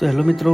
તો હેલો મિત્રો,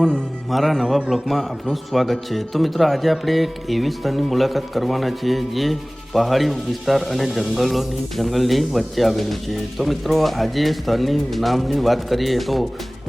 મારા નવા બ્લોગમાં આપનું સ્વાગત છે. તો મિત્રો, આજે આપણે એક એવી સ્થળની મુલાકાત કરવાના છીએ જે પહાડી વિસ્તાર અને જંગલોની, જંગલની વચ્ચે આવેલું છે. તો મિત્રો, આજે સ્થળની નામની વાત કરીએ તો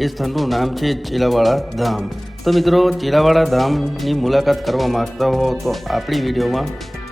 એ સ્થળનું નામ છે ચેલાવાળા ધામ. તો મિત્રો, ચેલાવાળા ધામની મુલાકાત કરવા માગતા હો તો આપણી વિડીયોમાં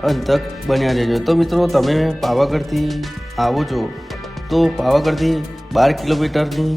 અંત તક બન્યા રહેજો. તો મિત્રો, તમે પાવાગઢથી આવો છો, તો પાવાગઢથી બાર કિલોમીટરની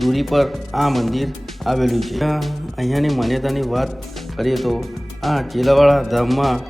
દૂરી પર આ મંદિર આવેલું છે. અહીંયાની માન્યતાની વાત કરીએ તો આ ચીલાવાળા ધામમાં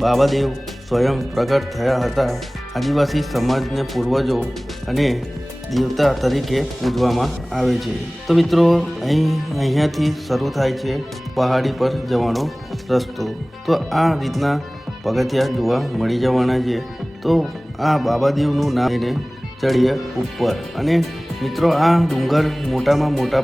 બાબાદેવ સ્વયં પ્રગટ થયા હતા. આદિવાસી સમાજને પૂર્વજો અને દેવતા તરીકે પૂજવામાં આવે છે. તો મિત્રો, અહીં અહીંયાથી શરૂ થાય છે પહાડી પર જવાનો રસ્તો. તો આ રીતના પગથિયા જોવા મળી જવાના છે. તો આ બાબાદેવનું નામ લઈને ચડીએ ઉપર. અને મિત્રો, આ ડુંગર મોટામાં મોટા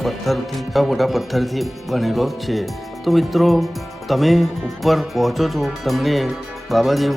પથ્થરથી મોટા મોટા પથ્થરથી બનેલો છે. તો મિત્રો, તમે ઉપર પહોંચો છો, તમને બાબાદેવ,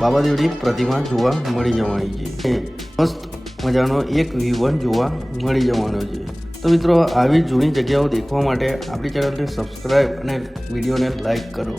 બાબાદેવની પ્રતિમા જોવા મળી જવાની છે. મસ્ત મજાનો એક વિવન જોવા મળી જવાનો છે. તો મિત્રો, આવી જૂની જગ્યાઓ દેખવા માટે આપણી ચેનલને સબસ્ક્રાઈબ અને વિડીયોને લાઈક કરો.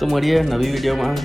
તો મળીએ નવી વિડીયોમાં.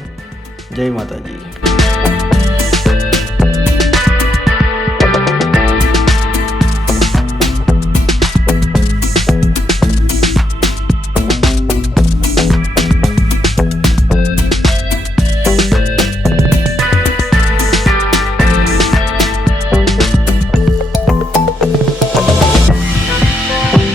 જય માતાજી.